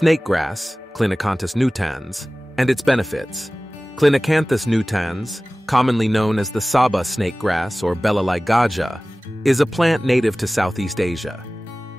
snakegrass, Clinacanthus nutans, and its benefits. Clinacanthus nutans, commonly known as the Sabah snakegrass or Belalai gajah, is a plant native to Southeast Asia.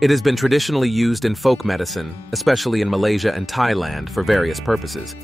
It has been traditionally used in folk medicine, especially in Malaysia and Thailand, for various purposes.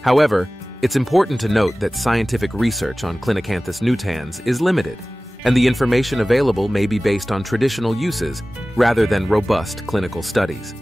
However, it's important to note that scientific research on Clinacanthus nutans is limited, and the information available may be based on traditional uses rather than robust clinical studies.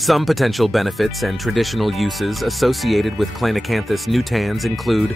Some potential benefits and traditional uses associated with Clinacanthus nutans include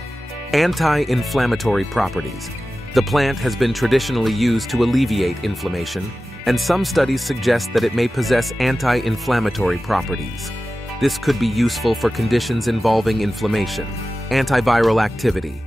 anti-inflammatory properties. The plant has been traditionally used to alleviate inflammation, and some studies suggest that it may possess anti-inflammatory properties. This could be useful for conditions involving inflammation, antiviral activity.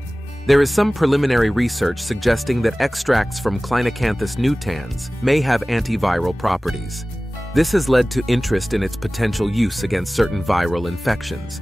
There is some preliminary research suggesting that extracts from Clinacanthus nutans may have antiviral properties. This has led to interest in its potential use against certain viral infections.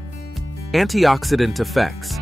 Antioxidant effects.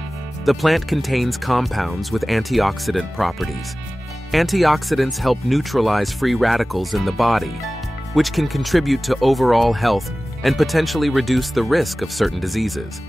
The plant contains compounds with antioxidant properties. Antioxidants help neutralize free radicals in the body, which can contribute to overall health and potentially reduce the risk of certain diseases.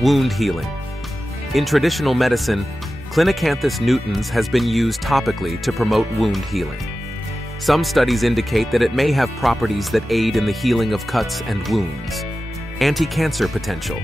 Wound healing. In traditional medicine, Clinacanthus nutans has been used topically to promote wound healing. Some studies indicate that it may have properties that aid in the healing of cuts and wounds. Anti-cancer potential.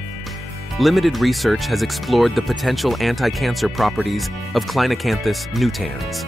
Limited research has explored the potential anti-cancer properties of Clinacanthus nutans.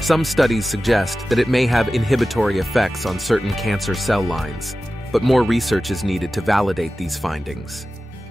Some studies suggest that it may have inhibitory effects on certain cancer cell lines, but more research is needed to validate these findings.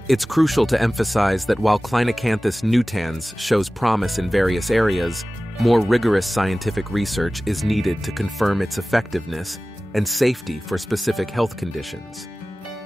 It's crucial to emphasize that while Clinacanthus nutans shows promise in various areas, more rigorous scientific research is needed to confirm its effectiveness and safety for specific health conditions.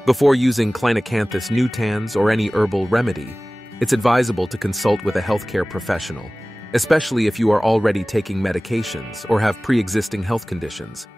Before using Clinacanthus nutans or any herbal remedy, it's advisable to consult with a healthcare professional, especially if you are already taking medications or have pre-existing health conditions.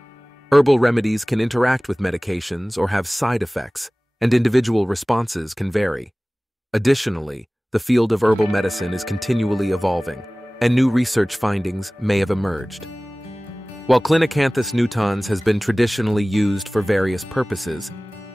Herbal remedies can interact with medications or have side effects, and individual responses can vary. Additionally, the field of herbal medicine is continually evolving, and new research findings may have emerged. While Clinacanthus nutans has been traditionally used for various purposes,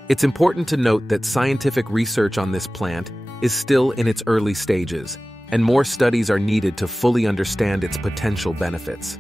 it's important to note that scientific research on this plant is still in its early stages, and more studies are needed to fully understand its potential benefits.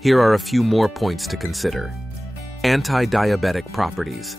Here are a few more points to consider. Anti-diabetic properties.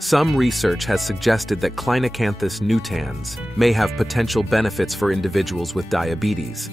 Some research has suggested that Clinacanthus nutans may have potential benefits for individuals with diabetes.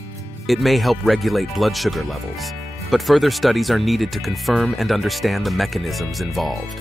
It may help regulate blood sugar levels, but further studies are needed to confirm and understand the mechanisms involved.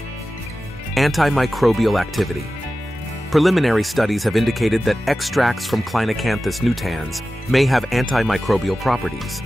Antimicrobial activity. Preliminary studies have indicated that extracts from Clinacanthus nutans may have antimicrobial properties.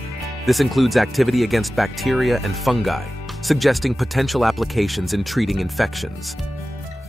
This includes activity against bacteria and fungi, suggesting potential applications in treating infections.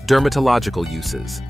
Dermatological uses.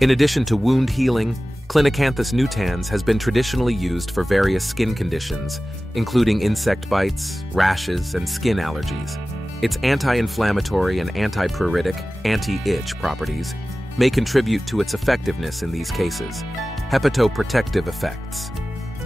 In addition to wound healing, Clinacanthus nutans has been traditionally used for various skin conditions, including insect bites, rashes, and skin allergies. Its anti-inflammatory and anti-pruritic, anti-itch properties may contribute to its effectiveness in these cases. Hepatoprotective effects.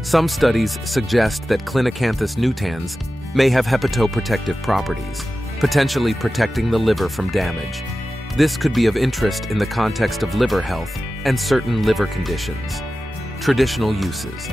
Some studies suggest that Clinacanthus nutans may have hepatoprotective properties, potentially protecting the liver from damage. This could be of interest in the context of liver health and certain liver conditions. Traditional uses.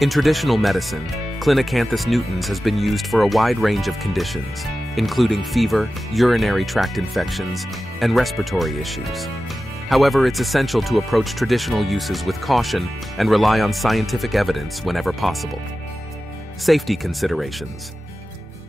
In traditional medicine, Clinacanthus nutans has been used for a wide range of conditions, including fever, urinary tract infections, and respiratory issues. However, it's essential to approach traditional uses with caution and rely on scientific evidence whenever possible. Safety considerations.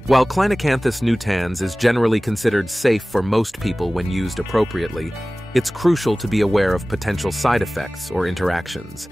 While Clinacanthus nutans is generally considered safe for most people when used appropriately, it's crucial to be aware of potential side effects or interactions.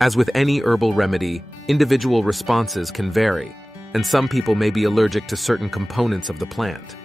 As with any herbal remedy, individual responses can vary, and some people may be allergic to certain components of the plant.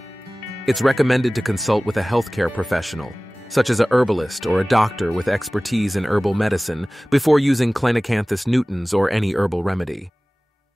It's recommended to consult with a healthcare professional, such as a herbalist or a doctor with expertise in herbal medicine, before using Clinacanthus nutans or any herbal remedy.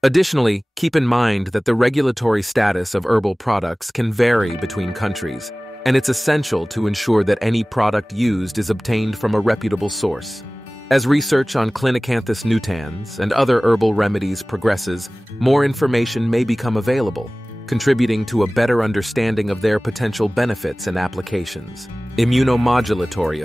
Additionally, keep in mind that the regulatory status of herbal products can vary between countries, and it's essential to ensure that any product used is obtained from a reputable source. As research on Clinacanthus nutans and other herbal remedies progresses, more information may become available, contributing to a better understanding of their potential benefits and applications. Immunomodulatory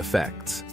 effects.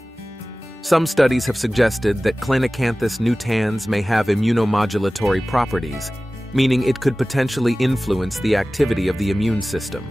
Some studies have suggested that Clinacanthus nutans may have immunomodulatory properties, meaning it could potentially influence the activity of the immune system.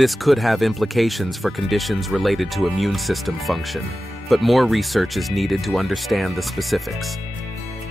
This could have implications for conditions related to immune system function, but more research is needed to understand the specifics.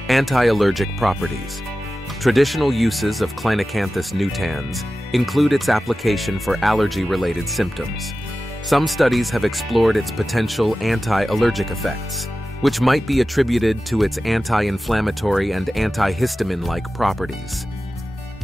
Anti-allergic properties. Traditional uses of Clinacanthus nutans include its application for allergy-related symptoms. Some studies have explored its potential anti-allergic effects, which might be attributed to its anti-inflammatory and antihistamine-like properties.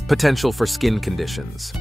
Potential for skin conditions.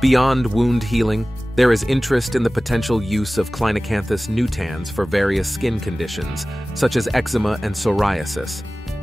Beyond wound healing, there is interest in the potential use of Clinacanthus nutans for various skin conditions, such as eczema and psoriasis.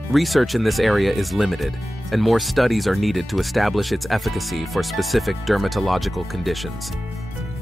Research in this area is limited, and more studies are needed to establish its efficacy for specific dermatological conditions.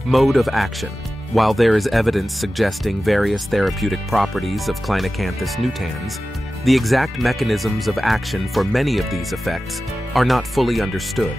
Mode of action. While there is evidence suggesting various therapeutic properties of Clinacanthus nutans, the exact mechanisms of action for many of these effects are not fully understood.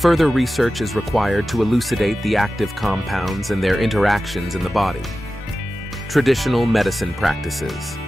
Further research is required to elucidate the active compounds and their interactions in the body. Traditional medicine practices.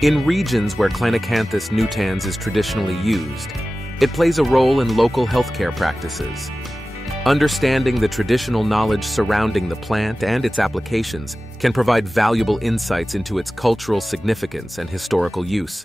In regions where Clinacanthus nutans is traditionally used, it plays a role in local healthcare practices. Understanding the traditional knowledge surrounding the plant and its applications can provide valuable insights into its cultural significance and historical use.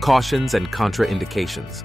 Cautions and contraindications.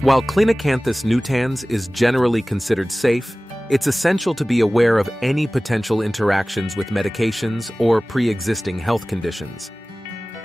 While Clinacanthus nutans is generally considered safe, it's essential to be aware of any potential interactions with medications or pre-existing health conditions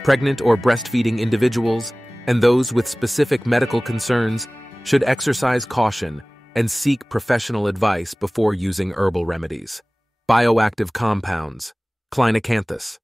pregnant or breastfeeding individuals, and those with specific medical concerns should exercise caution and seek professional advice before using herbal remedies. Bioactive compounds, Clinacanthus.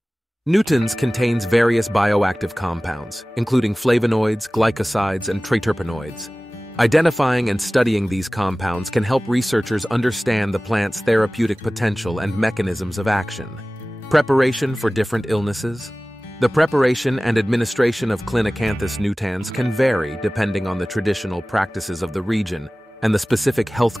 Nutans contains various bioactive compounds, including flavonoids, glycosides, and triterpenoids. Identifying and studying these compounds can help researchers understand the plant's therapeutic potential and mechanisms of action. Preparation for different illnesses, the preparation and administration of Clinacanthus nutans can vary depending on the traditional practices of the region and the specific health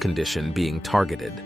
condition being targeted.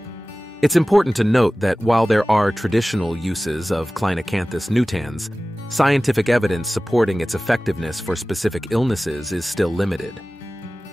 It's important to note that while there are traditional uses of Clinacanthus nutans, scientific evidence supporting its effectiveness for specific illnesses is still limited.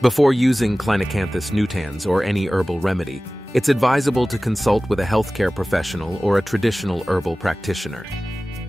Before using Clinacanthus nutans or any herbal remedy, it's advisable to consult with a healthcare professional or a traditional herbal practitioner.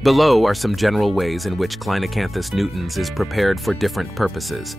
Below are some general ways in which Clinacanthus nutans is prepared for different purposes.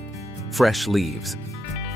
Fresh leaves.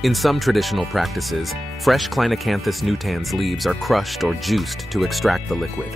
In some traditional practices, fresh Clinacanthus nutans leaves are crushed or juiced to extract the liquid.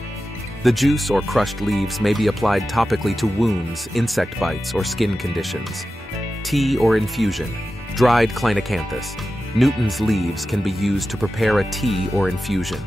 The juice or crushed leaves may be applied topically to wounds, insect bites, or skin conditions. Tea or infusion. Dried Clinacanthus. Nutans leaves can be used to prepare a tea or infusion.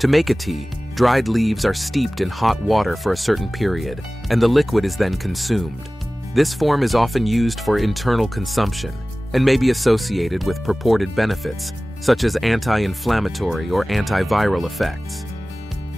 To make a tea, Dried leaves are steeped in hot water for a certain period, and the liquid is then consumed. This form is often used for internal consumption and may be associated with purported benefits, such as anti-inflammatory or antiviral effects.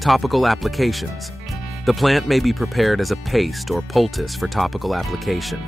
Topical applications. The plant may be prepared as a paste or poultice for topical application.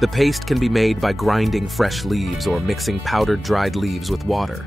The paste can be made by grinding fresh leaves or mixing powdered dried leaves with water.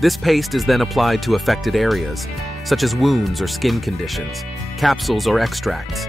This paste is then applied to affected areas, such as wounds or skin conditions, capsules or extracts.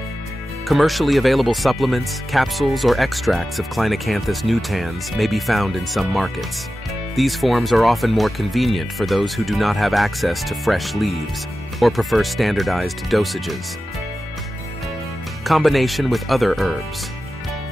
Commercially available supplements, capsules, or extracts of Clinacanthus nutans may be found in some markets. These forms are often more convenient for those who do not have access to fresh leaves or prefer standardized dosages. Combination with other herbs.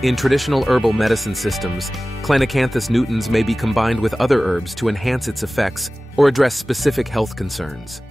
In traditional herbal medicine systems, Clinacanthus nutans may be combined with other herbs to enhance its effects or address specific health concerns.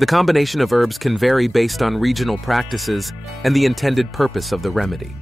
The combination of herbs can vary based on regional practices and the intended purpose of the remedy.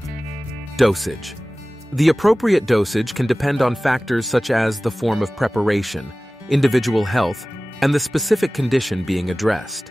Dosage. The appropriate dosage can depend on factors such as the form of preparation, individual health, and the specific condition being addressed.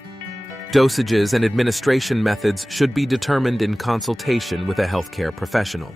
Dosages and administration methods should be determined in consultation with a healthcare professional.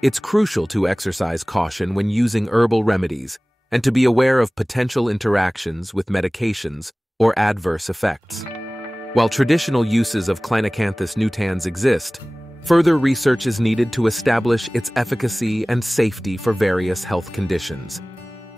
It's crucial to exercise caution when using herbal remedies and to be aware of potential interactions with medications or adverse effects. While traditional uses of Clinacanthus nutans exist, further research is needed to establish its efficacy and safety for various health conditions.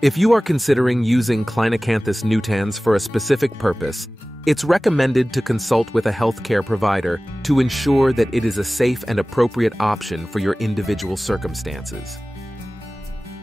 If you are considering using Clinacanthus nutans for a specific purpose, it's recommended to consult with a healthcare provider to ensure that it is a safe and appropriate option for your individual circumstances.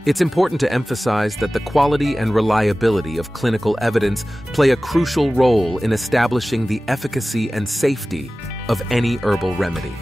It's important to emphasize that the quality and reliability of clinical evidence play a crucial role in establishing the efficacy and safety of any herbal remedy.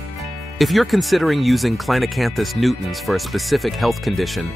If you're considering using Clinacanthus nutans for a specific health condition,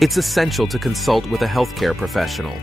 it's essential to consult with a healthcare professional.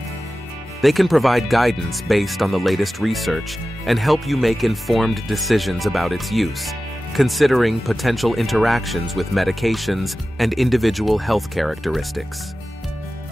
They can provide guidance based on the latest research and help you make informed decisions about its use, considering potential interactions with medications and individual health characteristics.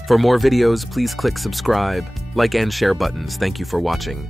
For more videos, please click subscribe, like and share buttons. Thank you for watching.